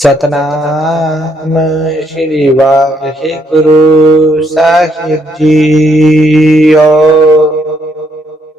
ਸਤਨਾਮ ਸ੍ਰੀ ਵਾਹਿਗੁਰੂ ਸਾਹਿਬ ਜੀਓ।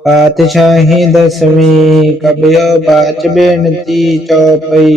ਪਾਤਸ਼ਾਹੀ ਦਸਵੀਂ ਕਬਿਓ ਬਾਚ ਬੇਨਤੀ ਚੌਪਈ।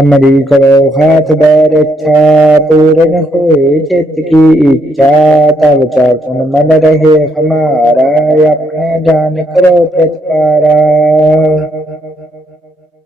ਅਮਰੀ ਕਰੋ ਹਾਥ ਦਾ ਰੱਛਾ ਪੂਰਨ ਹੋਏ ਚਿਤ ਕੀ ਇੱਛਾ ਤਬ ਚਾਕੁਨ ਮਨ ਰਹੇ, ਹਮਾਰਾ ਆਪਣਾ ਜਾਨ ਕਰੋ ਪ੍ਰਤਪਾਰਾ।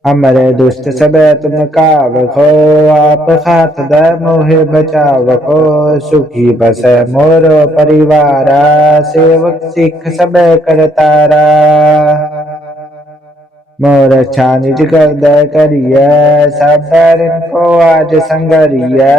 हमारे दुष्ट सब तुम का रखो आप खात मोह बचाव को सुखी बस मोर परिवार सेवक सिख सब करतारा मोर अच्छा निज कर दे करिए सबर इनको आज संगरिए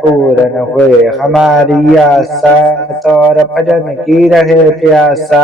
पूरन हुए हमारी आशा तौर भजन की रहे प्यासा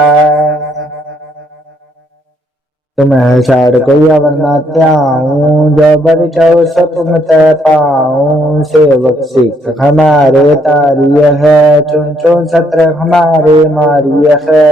تمہیں چھاڑ کویا ورنہ تیاؤں، جو برچو سو تم تے پاؤں۔ سے وقت سکھ ہمارے تاریہ ہے چون چون ستر ہمارے ماریہ ہے۔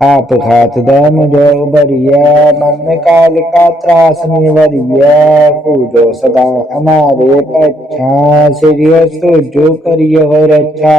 آپ خات دے مجھے ابریے من میں کال کا تراس نیوریے پوجو صدا ہمارے پچھا سریے سجو کریے ہو رچھا۔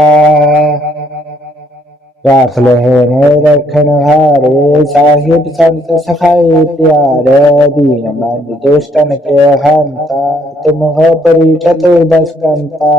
राख लहे रखन हारे साहिब संत सखाई प्यारे दीन बंद दुष्टन के हंता तुम हो परी चतुर्दश कंता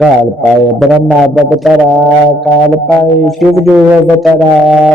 काल पाए ब्रह्मा बबतरा काल पाए शिव जो अवतरा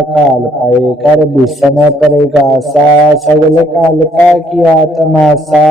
काल पाए कर विषम करेगा सा सगल काल का किया तमाशा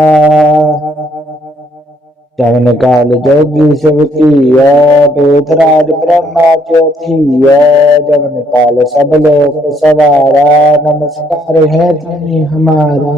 ਜਮਨ ਕਾਲ ਜੋਗੀ ਸਵਤੀਆ ਬੇਦ ਰਾਜ ਬ੍ਰਹਮਾ ਚੋਥੀਆ ਜਮਨ ਕਾਲ ਸਭ ਲੋਕ ਸਵਾਰਾ, ਨਮਸਕਾਰ ਹੈ ਤਨੇ ਹਮਾਰਾ।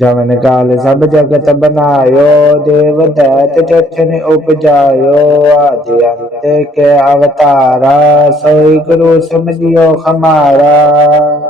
ਜਮਨ ਕਾਲ ਸਭ ਜਗਤ ਬਨਾਇਓ, ਦੇਵ ਦੈਤ ਚਚਨ ਉਪਜਾਇਓ ਆਜ ਅੰਤ ਕੇ ਅਵਤਾਰਾ, ਸੋਈ ਗੁਰੂ ਸਮਝਿਓ ਹਮਾਰਾ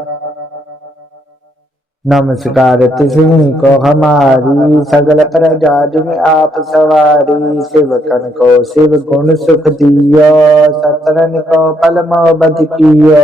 نمسکار تسنی کو ہماری سگل پرجا میں آپ سواری سیو کو سیو گن سکھ دیو سترن کو پل محبت کیو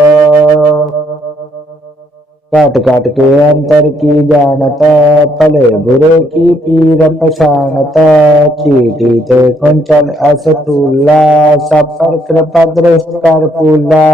کاٹ کاٹ کے انتر کی جانتا پلے برے کی پیر پشانتا چیٹی تے کنچل اس سب پر کرپا درشت کر پولا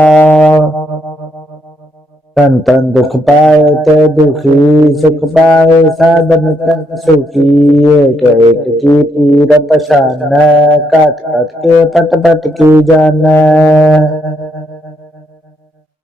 ਤਨ ਤਨ ਦੁਖ ਪਾਏ ਤੇ ਦੁਖੀ ਸੁਖ ਪਾਏ ਸਾਧਨ ਕਰ ਸੁਖੀ, ਏਕ ਏਕ ਕੀ ਪੀਰ ਪਛਾਨ ਕਟ ਕਟ ਕੇ ਪਟ ਪਟ ਕੀ ਜਾਣ।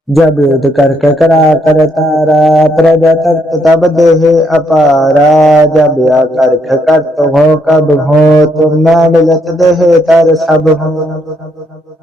ਜਬ ਯੁਧ ਕਰ ਕਰਾ ਕਰ ਤਾਰਾ ਪ੍ਰਜਾ ਤਰਤ ਤਬ ਦੇਹ ਅਪਾਰਾ, ਜਬ ਆ ਕਰ ਕਰਤ ਹੋ ਕਬ ਹੋ, ਤੁਮ ਮਿਲਤ ਦੇਹ ਤਰ ਸਭ ਹੋ।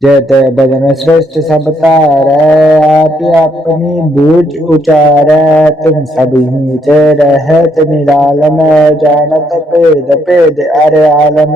जयते भजन श्रेष्ठ सब तारै आप अपनी बूझ उचारै तुम सब ही ते रहत निरालम जानत भेद भेद अरे आलम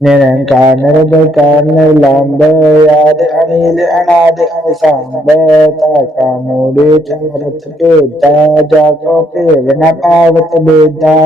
निरंकार निर्विकार निर्लंब याद अनिल अनाद असंब ताका मूढ़ चारत भेदा जाको भेद न पावत बेदा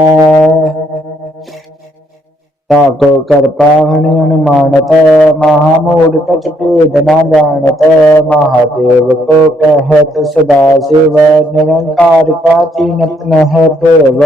ਤਾਕ ਕਰਪਾ ਹਣਿਉਣ ਮਾਨਤ ਮਹਾਮੂਰਤ ਚਪੇਦ ਨਾ ਜਾਣਤ, ਮਹਾਦੇਵ ਕੋ ਕਹਿਤ, ਸਦਾ ਸਿਵ ਨਿਰੰਕਾਰ ਕਾ ਤੀਨਤ ਨਹਿ ਭੇਵ।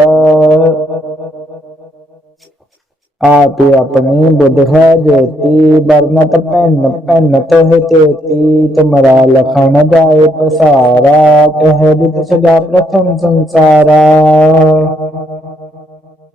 ਆਪੇ ਆਪਣੀ ਬੁੱਧ ਹੈ ਜੇਤੀ ਬਰਨਤ ਪੈਨ ਪੈਨ ਤੋਹ ਤੇਤੀ, ਤੁਮਰਾ ਲਖਣ ਜਾਏ ਪਸਾਰਾ, ਕਹਿ ਦਿਤ ਸਦਾ ਪ੍ਰਥਮ ਸੰਸਾਰਾ।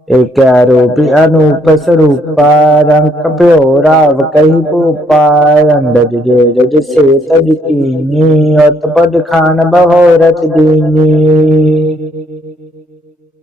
ਏਕਾਰੂਪੀ ਅਨੂਪ ਸਰੂਪਾ ਰੰਗ ਭਿਓ ਰਾਵ ਕਹੀ ਭੂਪਾ ਅੰਡਜ ਜੇ ਰਜ ਸੇ ਤਜ ਕੀਨੀ ਅਤ ਪਦ ਖਾਨ ਬਹੋ ਰਤ ਦੀਨੀ।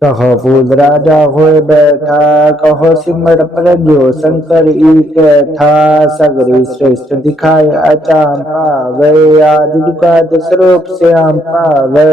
ਕਹੋ ਫੂਲ ਰਾਜਾ ਹੋਏ ਬੈਠਾ, ਕਹੋ ਸਿਮਰ ਪ੍ਰਗਿਓ ਸੰਕਰ ਈਕ ਥਾ ਸਗਰੀ ਸ੍ਰੇਸ਼ਟ ਦਿਖਾਏ ਅਚਾਮ ਪਾਵੇ ਆਦਿ ਜੁਗਾ ਦਸਰੂਪ ਸੇ ਆਮ ਪਾਵੇ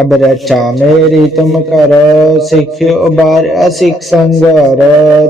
ਅਬ ਰਚਾ ਮੇਰੀ ਤੁਮ ਕਰ, ਸਿੱਖ ਉਬਾਰ ਅਸਿੱਖ ਸੰਗਰ।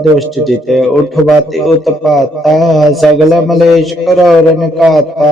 ਦੁਸ਼ਟ ਜਿਤ ਉਠਵਾਤੇ ਉਤਪਾਤਾ ਸਗਲ ਮਲੇਸ਼ ਕਰੋ ਰਨ ਕਾਤਾ।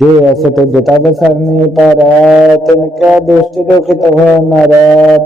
ਜੇ ਅਸ ਤੋ ਜਤਾ ਬਸਰਨੀ ਪਰ, ਤਿਨ ਕਾ ਦੁਸ਼ਟ ਦੁਖ ਤੋ ਮਰ।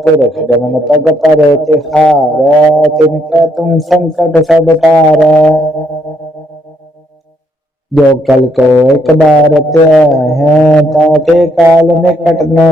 ਪੁਰਖ ਗਮਨ ਪਗ ਪਰ ਤਿਹਾਰ, ਤਿਨ ਕਾ ਤੁਮ ਸੰਕਟ ਸਭ ਤਾਰ جو کل کو ایک اکبارت ہیں تاکہ کال میں کٹنے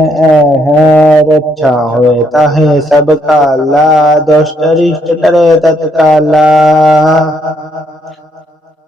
ہیں رچھا ہوئے تاہیں سب کالا دوشت رشت کرے تت کالا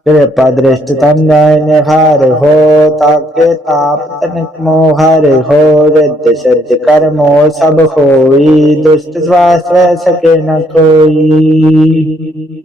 تیرے پد رشت تم جائنے خار ہو تاکہ تاپ تنک مو ہر ہو رد سد کرمو سب ہوئی دست سواس رہ سکے نہ کوئی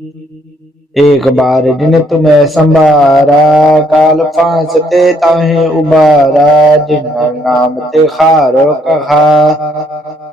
एक बार दिन तुम्हें संभारा काल फांस ते ताहे उबारा जिन नाम ते खारो कहा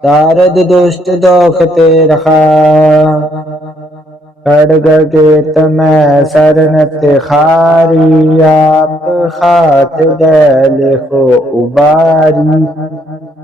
दारद दुष्ट दोख ते रखा खड़ग केत में सरन ते खारी आप खात दल हो उबारी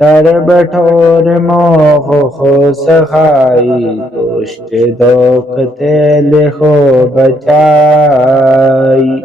در بطور ماغ خو سخایی گوشت دو قتل خو بچائی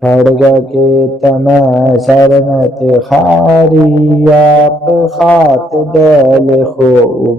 خرگا کے تمہ سرمت خاری آپ خات دل خو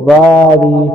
باری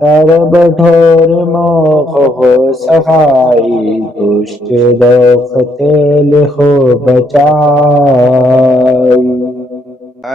در بطور ماغ خو سخایی گوشت دو قتل خو بچائی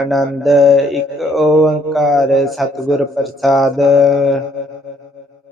ਆਨੰਦ, ਇੱਕ ਓੰਕਾਰ ਸਤਿਗੁਰ ਪ੍ਰਸਾਦ।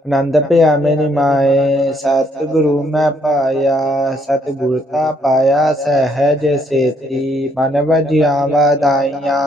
ਆਨੰਦ ਪਿਆ ਮੇਰੀ ਮਾਏ, ਸਤਿਗੁਰੂ ਮੈਂ ਪਾਇਆ, ਸਤਿਗੁਰ ਤਾ ਪਾਇਆ ਸਹਿਜ ਸੇਤੀ, ਮਨ ਵਜਿਆ ਵਧਾਈਆਂ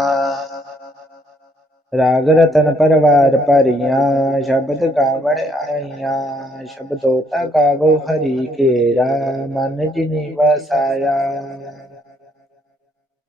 ਰਾਗ ਰਤਨ ਪਰਵਾਰ ਭਰੀਆਂ, ਸ਼ਬਦ ਗਾਵਣ ਆਈਆਂ ਸ਼ਬਦੋ ਤਾ ਗਾਵੋ ਹਰੀ ਕੇਰਾ ਮਨ ਜਿਨੀ ਵਸਾਇਆ।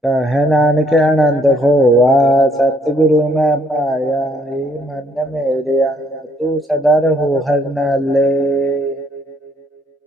ਕਹੈ ਨਾਨਕ ਆਨੰਦ ਹੋਆ ਸਤਿਗੁਰੂ ਮੈਂ ਪਾਇਆ ਏ ਮਨ ਮੇਰਿਆ ਤੂੰ ਸਦਾ ਰਹੋ ਹਰ ਨਾਲੇ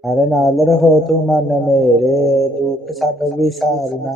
ਹਰ ਨਾਲ ਰਹੋ ਤੂੰ ਮਨ ਮੇਰੇ ਦੁੱਖ ਸਭ ਵਿਸਾਰਨਾ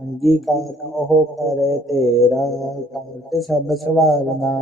ਅੰਗੀਕਾਰ ਉਹ ਕਰੇ ਤੇਰਾ ਕਾਂਤ ਸਭ ਸਵਾਰਨਾ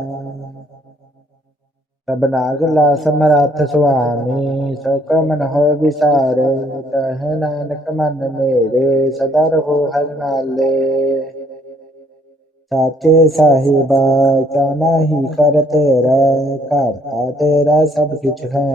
ਸਬਨਾ ਸਮਰੱਥ ਸੁਆਮੀ ਸੋ ਕਮਨ ਹੋ ਵਿਸਾਰ, ਕਹੈ ਨਾਨਕ ਮਨ ਮੇਰੇ, ਸਦਾ ਰਹੋ ਹਰ ਨਾਲੇ। ਸਾਚੇ ਸਾਹਿਬਾ, ਕਿਆ ਨਾਹੀ ਕਰ ਤੇਰਾ ਘਾਟਾ ਤੇਰਾ ਸਭ ਕੁਛ ਹੈ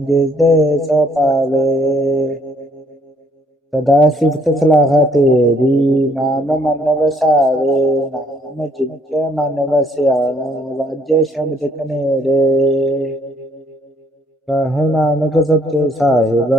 ਜਿਸ ਦੇ ਸੋ ਪਾਵੇ। ਸਦਾ ਸਿਫਤ ਸਲਾਹ ਤੇਰੀ ਨਾਮ ਮਨ ਵਸਾਵੇ ਨਾਮ ਜਿਨ ਮਨ ਵਸਿਆ ਵਾਜੇ ਸ਼ਬਦ ਕਨੇਰੇ ਕਹ ਨਾਨਕ ਸੱਚੇ ਸਾਹਿਬ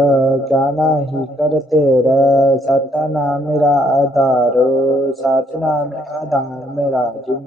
ਕਿਆ ਹੀ ਕਰ ਤੇਰਾ ਸਤਾ ਨਾਮ ਮੇਰਾ ਆਧਾਰੋ ਸਤ ਆਧਾਰ ਮੇਰਾ ਜਿਨ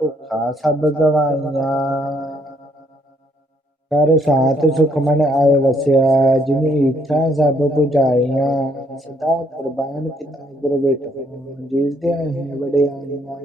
ਭੁੱਖਾ ਸਭ ਗਵਾਈਆਂ ਕਰ ਸ਼ਾਂਤ ਸੁਖਮਨ ਆਏ ਵਸਿਆ, ਜਿਨੀ ਇੱਛਾ ਸਭ 부ਝਾਈਆਂ ਸਦਾ ਕੁਰਬਾਨ ਕੀਤਾ ਗੁਰ ਬੇਟੋ ਜਿਸ ਦੇ ਹੈ ਵਡਿਆਈਆਂ।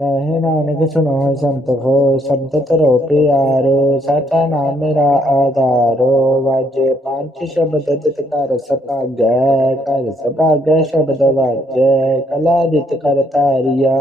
ਕਹੇ ਨਾਨਕ ਸੁਣੋ ਸੰਤ ਹੋ ਸ਼ਬਦ ਤਰੋ ਪਿਆਰੋ, ਸਾਚਾ ਨਾਮ ਮੇਰਾ ਆਧਾਰੋ। ਵਾਜੇ ਪੰਜ ਸ਼ਬਦ ਤਿਤ ਕਰ ਸਭਾਗੈ ਕਰ ਸਭਾਗੈ ਸ਼ਬਦ ਵਾਜੈ, ਕਲਾ ਦਿਤ ਕਰ ਤਾਰਿਆ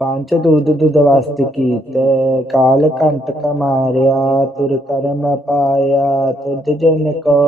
ਪੰਚ ਦੁੱਧ ਦੁੱਧ ਵਸਤ ਕੀਤੇ, ਕਾਲ ਕੰਟਕ ਮਾਰਿਆ ਤੁਰ ਕਰਮ ਪਾਇਆ, ਤੁਧ ਜਨ ਕੋ।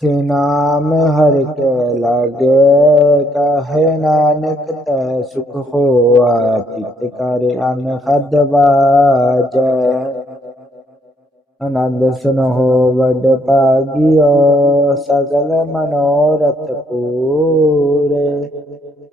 ਸੇ ਨਾਮ ਹਰਿ ਕੇ ਲਾਗੇ, ਕਹੇ ਨਾਨਕ ਤੈ ਸੁਖ ਹੋਆ ਤਿਤ ਕਰ ਅਨਹਦ ਵਾਜੈ। ਆਨੰਦ ਸੁਨਹੁ ਵਡ ਭਾਗਿਓ, ਸਗਲ ਮਨੋਰਥ ਪੂਰੇ।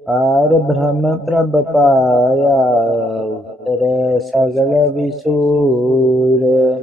ਆਰ ਬ੍ਰਹਮ ਪ੍ਰਭ ਪਾਇਆ, ਉਤਰੇ ਸਗਲ ਵਿਸੂਰੇ।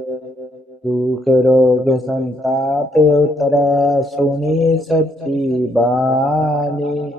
ਦੁਖ ਰੋਗ ਸੰਤਾਪ ਉਤਰੈ, ਸੁਣੀ ਸੱਚੀ ਬਾਣੀ।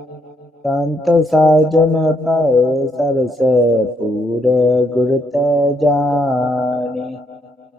ਸੰਤ ਸਾਜਨ ਪਾਏ, ਸਰਸੇ ਪੂਰੇ ਗੁਰ ਤੇ ਜਾਣੀ।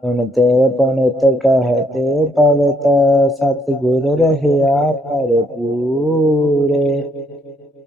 ਸੁਣਤੇ ਪਣਿਤ ਕਹਤੇ, ਪਵਿਤ ਸਤਿਗੁਰ ਰਹਿਆ ਭਰਪੂਰੇ।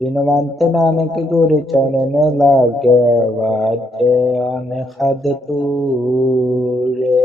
ਬਿਨਵੰਤ ਨਾਨਕ ਗੁਰ ਚਰਨ ਲਾਗੇ ਵਾਜੇ ਖਦ ਤੂਰੇ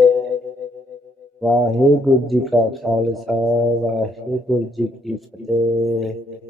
ਵਾਹਿਗੁਰੂ ਜੀ ਕਾ ਖਾਲਸਾ ਵਾਹਿਗੁਰੂ ਜੀ ਕੀ ਫਤਿਹ